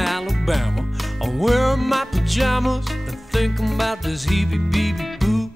Alabama. I'm wearing my pajamas and thinking about this heeby beeby boo.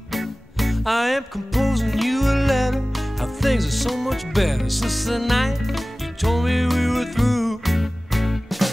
I am composing you a letter. How things are so much better since the night you told me we were through.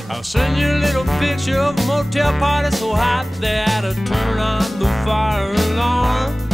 I'll send you a little picture of a motel party so hot they had to turn on the fire alarm.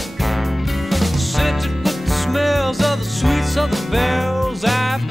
Scented with the smells of the sweets of the bells. I've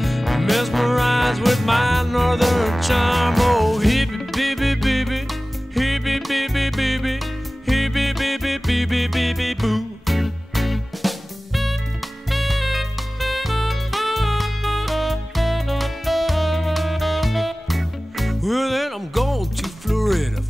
mesmerized with my northern charm.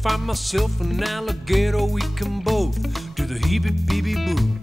Find myself an alligator. We can both do the heeby beeby boo.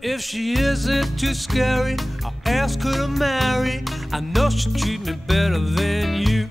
If she isn't too scary, I'll ask her to marry. I know she'll treat me better than you.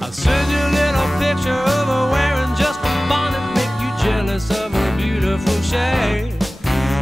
I'll send you a little picture of her wearing just a bonnet, make you jealous of her beautiful shade.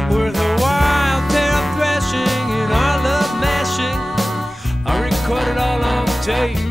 With her wild tail threshing and our love mashing, I record it all on tape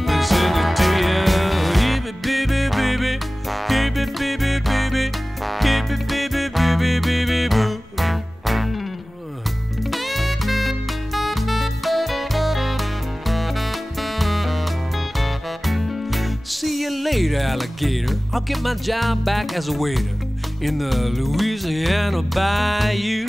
later, alligator. I'll get my job back as a waiter in the Louisiana Bayou.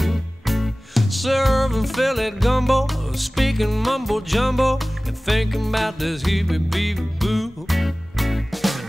Serving filé gumbo, speaking mumbo jumbo, and thinking about this heeby beeby boo.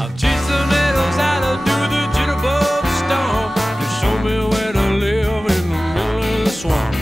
I'll teach the natives how to do the jitterbug stomp. You show me where to live in the middle of the swamp.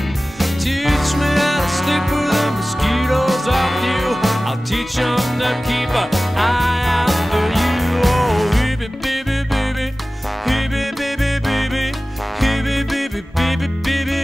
Teach me how to sleep with the mosquitoes off you. I'll teach them to keep an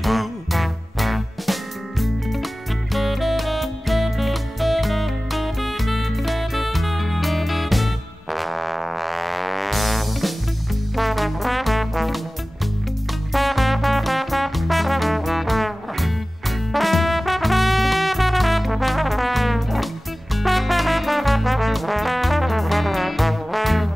beeby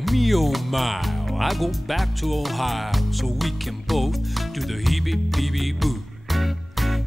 Me oh my, I go back to Ohio so we can both do the heeby beeby boo.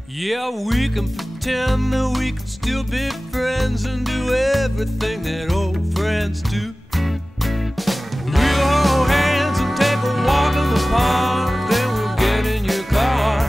Yeah, we can pretend that we can still be friends and do everything that old friends do. We'll hold hands and take a walk in the park, then we'll get in your car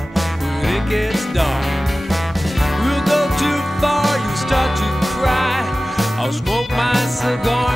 when it gets dark. We'll go too far, you start to cry. I'll smoke my cigar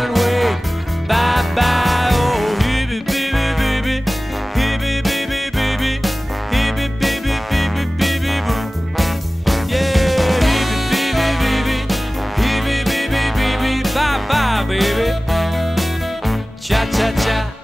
cha cha.